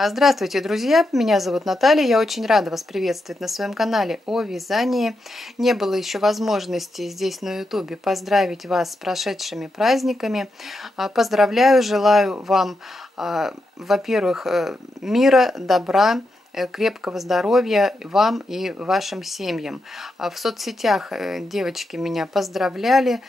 А, здравствуйте, друзья! Меня зовут Наталья. Я очень рада вас приветствовать на своем канале о вязании. Не было еще возможности здесь на ютубе поздравить вас с прошедшими праздниками. А, поздравляю, желаю вам, а, во-первых, э, мира, добра, э, крепкого здоровья вам и вашим семьям. В соцсетях э, девочки меня поздравляли,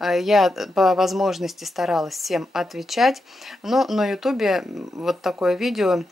я по возможности старалась всем отвечать, но на ютубе вот такое видео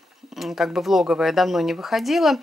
как бы влоговая давно не выходила,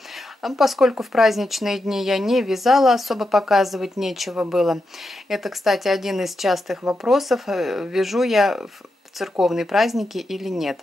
поскольку в праздничные дни я не вязала, особо показывать нечего было. Это, кстати, один из частых вопросов, э, вяжу я в церковные праздники или нет.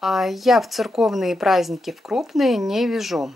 А я в церковные праздники, в крупные, не вяжу.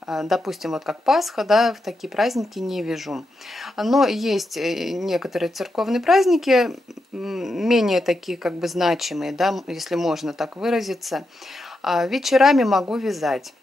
А, допустим, вот как Пасха, да, в такие праздники не вяжу. Но есть э, некоторые церковные праздники, менее такие как бы значимые, да, если можно так выразиться. А вечерами могу вязать.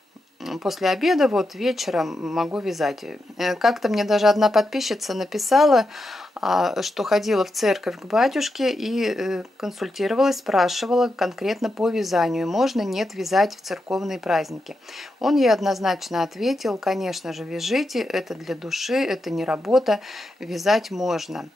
После обеда, вот вечером могу вязать. Э, как-то мне даже одна подписчица написала, а, что ходила в церковь к батюшке и э, консультировалась, спрашивала конкретно по вязанию, можно, нет, вязать в церковные праздники. Он ей однозначно ответил, конечно же, вяжите, это для души, это не работа, вязать можно.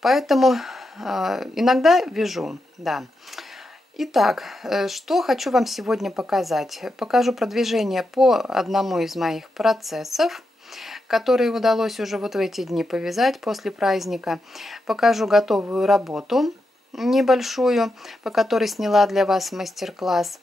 Поэтому а, иногда вяжу, да. Итак, э, что хочу вам сегодня показать. Покажу продвижение по одному из моих процессов которые удалось уже вот в эти дни повязать после праздника. Покажу готовую работу небольшую, по которой сняла для вас мастер-класс.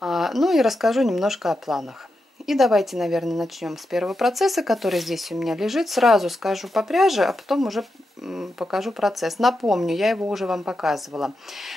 А, ну и расскажу немножко о планах. И давайте, наверное, начнем с первого процесса, который здесь у меня лежит. Сразу скажу по пряже, а потом уже покажу процесс. Напомню, я его уже вам показывала.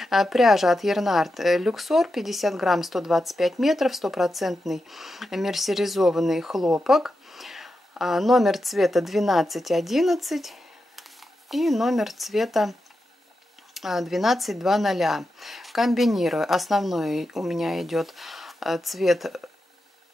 А, пряжа от Ернард Люксор, 50 грамм, 125 метров, стопроцентный мерсеризованный хлопок. А, номер цвета 1211 и номер цвета 1220. А, Комбинирую. Основной у меня идет цвет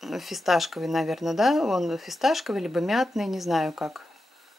фисташковый, наверное, да? Он фисташковый, либо мятный, не знаю, как,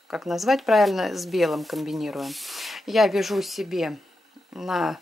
как назвать правильно, с белым комбинирую. Я вяжу себе на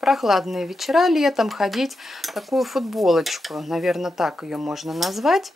прохладные вечера летом ходить такую футболочку, наверное, так ее можно назвать.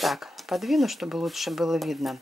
Так, подвину, чтобы лучше было видно.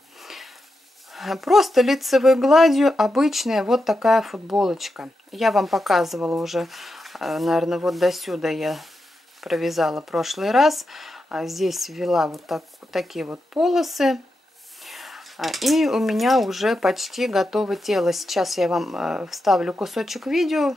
Просто лицевой гладью обычная вот такая футболочка. Я вам показывала уже, э, наверное, вот до сюда я провязала прошлый раз. А здесь ввела вот так, такие вот полосы. А, и у меня уже почти готово тело. Сейчас я вам э, вставлю кусочек видео,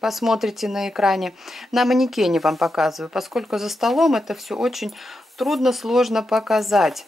посмотрите на экране. На манекене вам показываю, поскольку за столом это все очень трудно, сложно показать.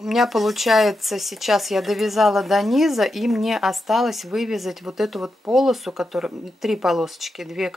У меня получается, сейчас я довязала до низа, и мне осталось вывязать вот эту вот полосу, которая, три полосочки, две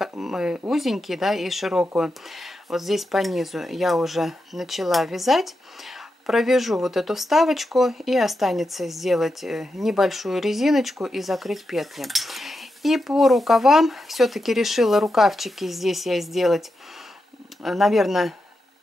узенькие, да, и широкую. Вот здесь по низу я уже начала вязать. Провяжу вот эту вставочку, и останется сделать э, небольшую резиночку и закрыть петли. И по рукавам, все-таки решила рукавчики здесь я сделать, э, наверное,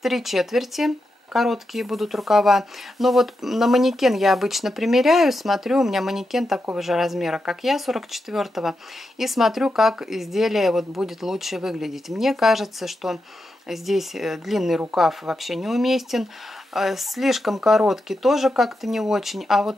три четверти короткие будут рукава. Но вот на манекен я обычно примеряю, смотрю, у меня манекен такого же размера, как я, 44-го, и смотрю, как изделие вот будет лучше выглядеть. Мне кажется, что здесь э, длинный рукав вообще не уместен, э, слишком короткий тоже как-то не очень, а вот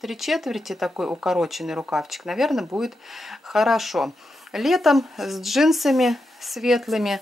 три четверти такой укороченный рукавчик, наверное, будет хорошо. Летом с джинсами светлыми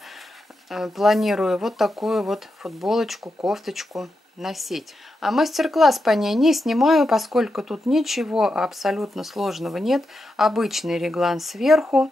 планирую вот такую вот футболочку, кофточку носить. А мастер-класс по ней не снимаю, поскольку тут ничего абсолютно сложного нет. Обычный реглан сверху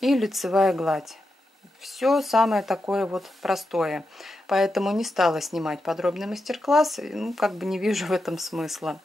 и лицевая гладь. Все самое такое вот простое. Поэтому не стала снимать подробный мастер-класс. Ну, как бы не вижу в этом смысла.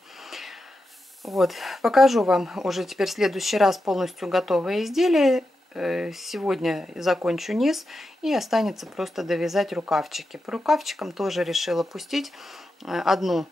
Вот, покажу вам уже теперь в следующий раз полностью готовое изделие. Э, сегодня закончу низ и останется просто довязать рукавчики. По рукавчикам тоже решила пустить э, одну,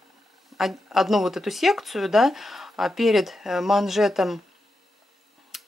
одну вот эту секцию да, а перед э, манжетом.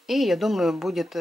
И я думаю, будет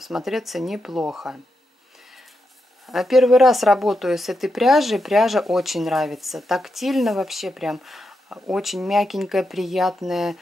смотреться неплохо. А первый раз работаю с этой пряжей. Пряжа очень нравится. Тактильно вообще прям очень мягенькая, приятная.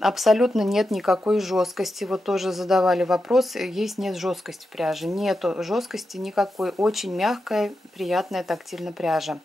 Абсолютно нет никакой жесткости. Вот тоже задавали вопрос, есть нет жесткости пряжи. Нету жесткости никакой. Очень мягкая, приятная тактильная пряжа.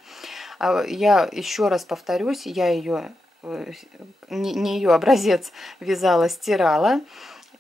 А я еще раз повторюсь, я ее, э, не ее образец вязала, стирала.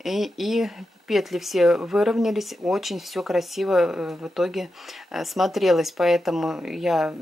И, и петли все выровнялись, очень все красиво э, в итоге э, смотрелось. Поэтому я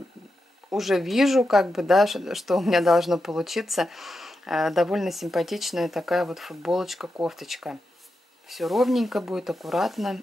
уже вижу, как бы, да, что у меня должно получиться. Довольно симпатичная такая вот футболочка-кофточка. Все ровненько будет, аккуратно.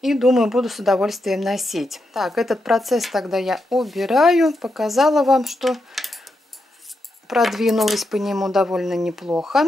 И думаю, буду с удовольствием носить. Так, этот процесс тогда я убираю. Показала вам, что продвинулась по нему довольно неплохо.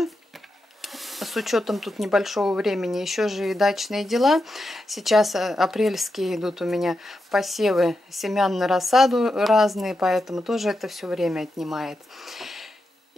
С учетом тут небольшого времени еще же и дачные дела. Сейчас э, апрельские идут у меня посевы семян на рассаду разные, поэтому тоже это все время отнимает.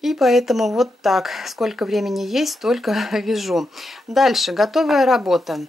И поэтому вот так, сколько времени есть, столько вяжу. Дальше, готовая работа.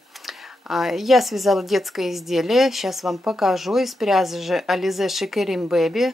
А, я связала детское изделие. Сейчас вам покажу. Из пряжи Alize Шикерим Baby.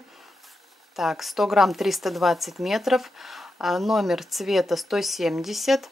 Так, 100 грамм 320 метров. А, номер цвета 170.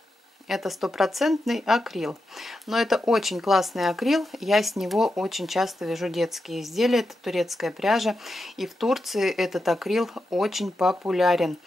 Это стопроцентный акрил. Но это очень классный акрил. Я с него очень часто вяжу детские изделия. Это турецкая пряжа. И в Турции этот акрил очень популярен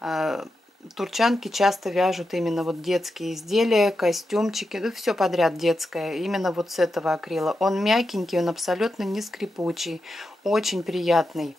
а, турчанки часто вяжут именно вот детские изделия, костюмчики, ну все подряд детское, именно вот с этого акрила. Он мягенький, он абсолютно не скрипучий, очень приятный.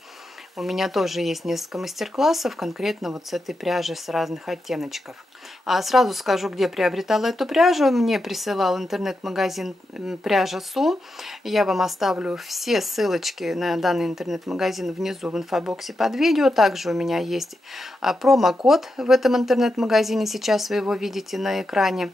У меня тоже есть несколько мастер-классов, конкретно вот с этой пряжи с разных оттеночков. А сразу скажу, где приобретала эту пряжу. Мне присылал интернет-магазин пряжа Су. Я вам оставлю все ссылочки на данный интернет-магазин внизу в инфобоксе под видео. Также у меня есть а, промокод в этом интернет-магазине. Сейчас вы его видите на экране.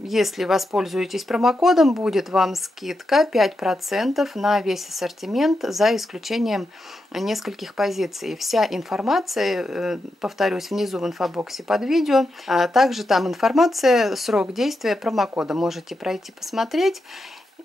Если воспользуетесь промокодом, будет вам скидка 5% на весь ассортимент, за исключением нескольких позиций. Вся информация, э, повторюсь, внизу в инфобоксе под видео. А также там информация, срок действия промокода. Можете пройти посмотреть.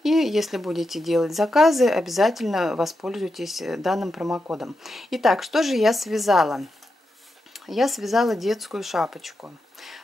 И если будете делать заказы, обязательно воспользуйтесь данным промокодом. Итак, что же я связала? Я связала детскую шапочку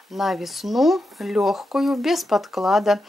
на весну, легкую, без подклада.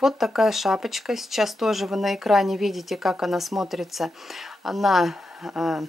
Вот такая шапочка. Сейчас тоже вы на экране видите, как она смотрится на, э,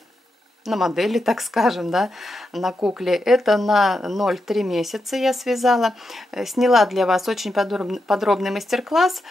на модели, так скажем, да, на кукле. Это на 0,3 месяца я связала. Э, сняла для вас очень подробный, подробный мастер-класс.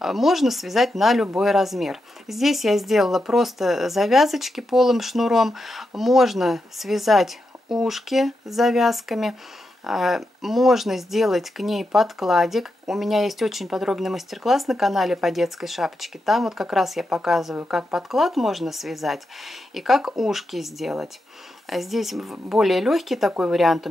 Э, можно связать на любой размер. Здесь я сделала просто завязочки полым шнуром. Можно связать ушки с завязками. А, можно сделать к ней подкладик. У меня есть очень подробный мастер-класс на канале по детской шапочке. Там вот как раз я показываю, как подклад можно связать и как ушки сделать. Здесь более легкий такой вариант у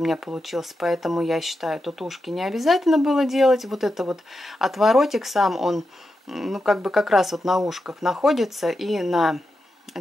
меня получился, поэтому я считаю, тут ушки не обязательно было делать. Вот это вот отворотик сам, он ну как бы как раз вот на ушках находится и на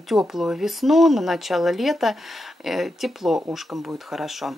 теплую весну, на начало лета э, тепло ушкам будет хорошо.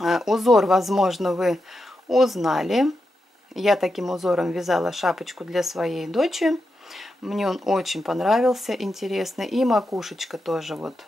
Э, узор, возможно, вы узнали. Я таким узором вязала шапочку для своей дочери. Мне он очень понравился, интересно. И макушечка тоже вот.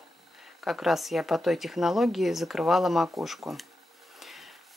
Как раз я по той технологии закрывала макушку.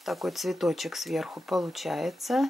Такой цветочек сверху получается.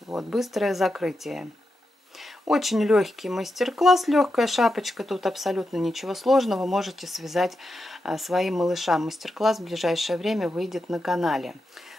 Вот, быстрое закрытие. Очень легкий мастер-класс, легкая шапочка, тут абсолютно ничего сложного, можете связать а, своим малышам. Мастер-класс в ближайшее время выйдет на канале.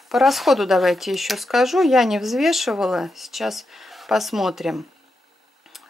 По расходу давайте еще скажу, я не взвешивала, сейчас посмотрим.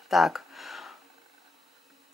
Так,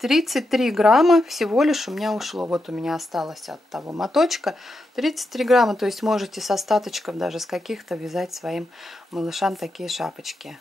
33 грамма всего лишь у меня ушло. Вот у меня осталось от того моточка. 33 грамма, то есть можете с остаточков даже с каких-то вязать своим малышам такие шапочки.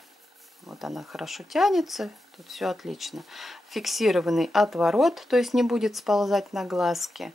Вот она хорошо тянется. Тут все отлично. Фиксированный отворот, то есть не будет сползать на глазки.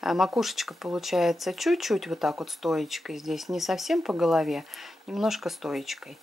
А макушечка получается чуть-чуть вот так вот стоечкой здесь. Не совсем по голове, немножко стоечкой.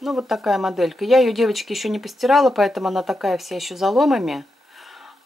Ну вот такая моделька. Я ее, девочки, еще не постирала, поэтому она такая вся еще заломами.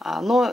А, но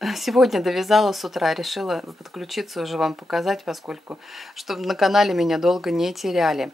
сегодня довязала с утра, решила подключиться уже вам показать, поскольку, чтобы на канале меня долго не теряли.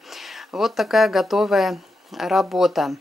Вот такая готовая работа.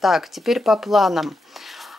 Так, теперь по планам.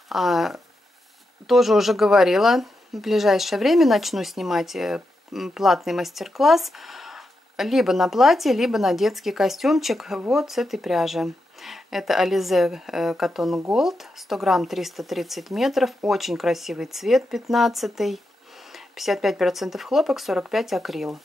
А, тоже уже говорила, в ближайшее время начну снимать э, платный мастер-класс либо на платье, либо на детский костюмчик вот с этой пряжи. Это Alize Cotton Gold, 100 грамм 330 метров, очень красивый цвет, 15 55% хлопок, 45 акрил.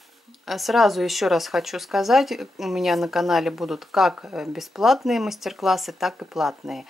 Сразу еще раз хочу сказать, у меня на канале будут как бесплатные мастер-классы, так и платные.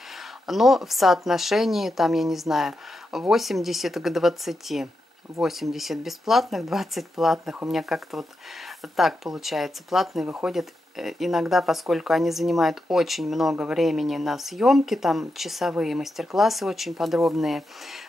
Но в соотношении, там, я не знаю, 80 к 20. 80 бесплатных, 20 платных. У меня как-то вот так получается. Платные выходят э, иногда, поскольку они занимают очень много времени на съемки, там часовые мастер-классы очень подробные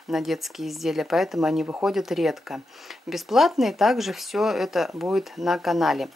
на детские изделия, поэтому они выходят редко. Бесплатные также все это будет на канале.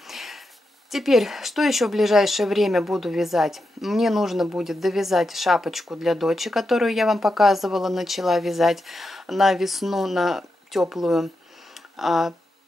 Теперь, что еще в ближайшее время буду вязать? Мне нужно будет довязать шапочку для дочи, которую я вам показывала, начала вязать на весну, на теплую.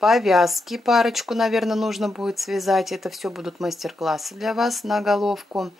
Повязки парочку, наверное, нужно будет связать. Это все будут мастер-классы для вас на головку.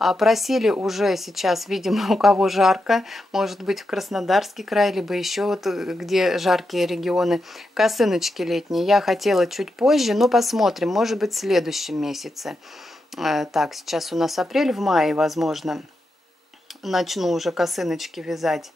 А просили уже сейчас, видимо, у кого жарко, может быть в Краснодарский край, либо еще вот э, где жаркие регионы, косыночки летние. Я хотела чуть позже, но посмотрим, может быть в следующем месяце. Э, так, сейчас у нас апрель, в мае, возможно, начну уже косыночки вязать.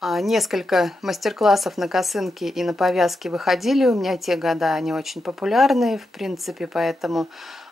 А, несколько мастер-классов на косынке и на повязке выходили. У меня те года они очень популярные, в принципе, поэтому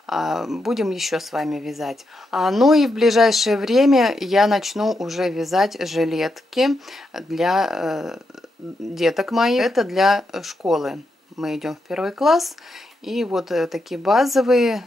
а, будем еще с вами вязать. А, ну и в ближайшее время я начну уже вязать жилетки для э, деток моих. Это для школы. Мы идем в первый класс, и вот э, такие базовые,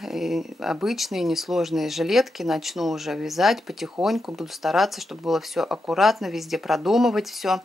обычные, несложные жилетки начну уже вязать потихоньку. Буду стараться, чтобы было все аккуратно, везде продумывать все.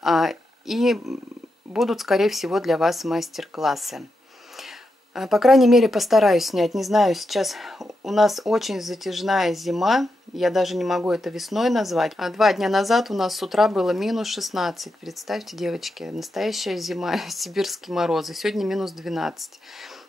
А, и будут, скорее всего, для вас мастер-классы. А, по крайней мере, постараюсь снять. Не знаю, сейчас у нас очень затяжная зима. Я даже не могу это весной назвать. А два дня назад у нас с утра было минус 16. Представьте, девочки, настоящая зима, сибирские морозы. Сегодня минус 12.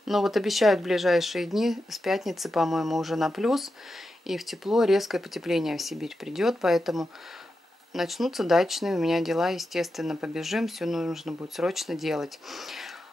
Но вот обещают ближайшие дни, с пятницы, по-моему, уже на плюс. И в тепло резкое потепление в Сибирь придет, поэтому начнутся дачные у меня дела, естественно, побежим. Все нужно будет срочно делать.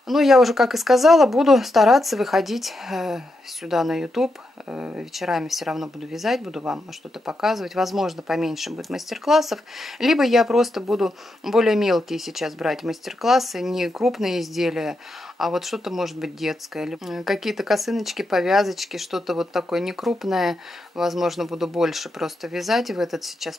Ну, я уже, как и сказала, буду стараться выходить э, сюда на YouTube. Э, вечерами все равно буду вязать, буду вам что-то показывать. Возможно, поменьше будет мастер-классов. Либо я просто буду более мелкие сейчас брать мастер-классы, не крупные изделия, а вот что-то может быть детское. Э, какие-то косыночки, повязочки, что-то вот такое некрупное. Возможно, буду больше просто вязать в этот сейчас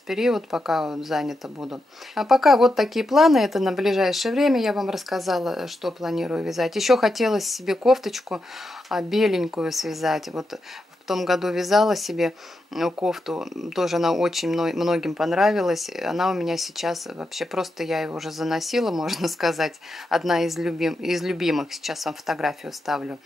период, пока занята буду. А пока вот такие планы. Это на ближайшее время я вам рассказала, что планирую вязать. Еще хотелось себе кофточку а, беленькую связать. Вот в том году вязала себе э, кофту, тоже она очень многим понравилась. Она у меня сейчас вообще просто, я ее уже заносила, можно сказать. Одна из, любим, из любимых, сейчас вам фотографию ставлю.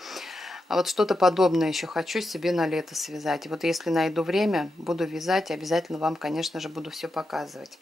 А вот что-то подобное еще хочу себе на лето связать. Вот если найду время, буду вязать, и обязательно вам, конечно же, буду все показывать.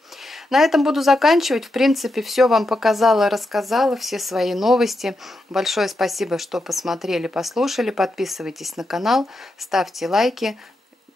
На этом буду заканчивать. В принципе, все вам показала, рассказала, все свои новости. Большое спасибо, что посмотрели, послушали. Подписывайтесь на канал, ставьте лайки.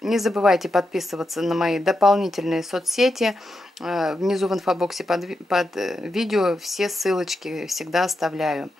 Не забывайте подписываться на мои дополнительные соцсети. Э, внизу в инфобоксе под, под э, видео все ссылочки всегда оставляю.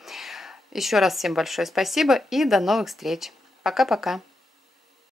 Еще раз всем большое спасибо и до новых встреч. Пока-пока.